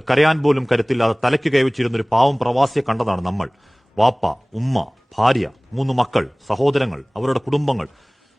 കരയാൻ പോലും കരുത്തില്ലാതെ തലയ്ക്ക് കൈവച്ചിരുന്ന ഒരു പാവം പ്രവാസിയെ കണ്ടതാണ് നമ്മൾ. വാപ്പ ഉമ്മ ഭാര്യ മൂന്ന് മക്കൾ സഹോദരങ്ങൾ അവരുടെ കുടുംബങ്ങൾ.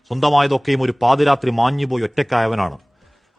സ്വന്തമായതൊക്കെയും ഒരു പാതിരാത്രി മാഞ്ഞുപോയി ഒറ്റക്കായവനാണ്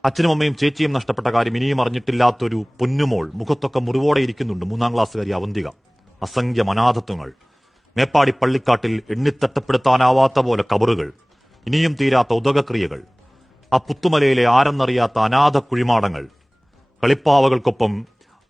അച്ഛനും അമ്മയും ചേച്ചിയും നഷ്ടപ്പെട്ട കാര്യം ഇനിയും അറിഞ്ഞിട്ടില്ലാത്തൊരു പൊന്നുമോൾ മുഖത്തൊക്കെ മുറിവോടെ ഇരിക്കുന്നുണ്ട് മൂന്നാം ക്ലാസ്സുകാരി അവന്തിക. അസംഖ്യം അനാഥത്വങ്ങൾ. മേപ്പാടി പള്ളിക്കാട്ടിൽ എണ്ണിത്തട്ടപ്പെടുത്താനാവാത്ത പോലെ കബറുകൾ. ഇനിയും തീരാത്ത ഉദകക്രിയകൾ. ആ പുത്തുമലയിലെ ആരെന്നറിയാത്ത അനാഥ കുഴിമാടങ്ങൾ. കളിപ്പാവകൾക്കൊപ്പം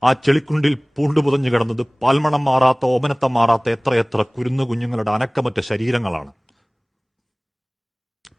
ആ ചെളിക്കുണ്ടിൽ പൂണ്ടുപുതഞ്ഞു കിടന്നത് പാൽമണം മാറാത്ത ഓമനത്തം മാറാത്ത എത്രയെത്ര കുരുന്നു കുഞ്ഞുങ്ങളുടെ അനക്കമറ്റ ശരീരങ്ങളാണ്.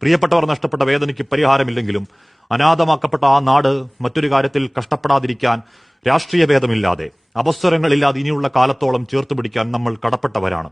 പ്രിയപ്പെട്ടവർ നഷ്ടപ്പെട്ട വേദനയ്ക്ക് പരിഹാരമില്ലെങ്കിലും അനാഥമാക്കപ്പെട്ട ആ നാട് മറ്റൊരു കാര്യത്തിൽ കഷ്ടപ്പെടാതിരിക്കാൻ രാഷ്ട്രീയ ഭേദമില്ലാതെ അവസരങ്ങളില്ലാതെ ഇനിയുള്ള കാലത്തോളം ചേർത്ത് പിടിക്കാൻ നമ്മൾ കടപ്പെട്ടവരാണ്.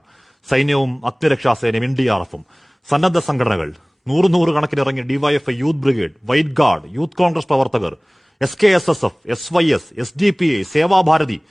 സൈന്യവും അഗ്നിരക്ഷാസേനയും എൻ ഡി ആർ എഫും സന്നദ്ധ സംഘടനകൾ നൂറ് നൂറ് കണക്കിനിറങ്ങിയ DYFI youth brigade white guard youth Congress പ്രവർത്തകർ S K S S F S Y S S D P I Sevabharati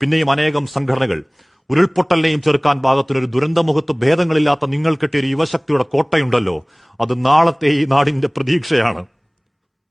പിന്നെയും അനേകം സംഘടനകൾ. ഉരുൾപൊട്ടലിനെയും ചെറുക്കാൻ ഭാഗത്തിനൊരു ദുരന്തമുഖത്ത് ഭേദങ്ങളില്ലാത്ത നിങ്ങൾ കെട്ടിയൊരു യുവശക്തിയുടെ കോട്ടയുണ്ടല്ലോ. അത് നാളത്തെ ഈ നാടിന്റെ പ്രതീക്ഷയാണ്.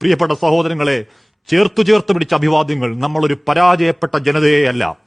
പ്രിയപ്പെട്ട സഹോദരങ്ങളെ ചേർത്തു ചേർത്ത് പിടിച്ച അഭിവാദ്യങ്ങൾ നമ്മളൊരു പരാജയപ്പെട്ട ജനതയെയല്ല.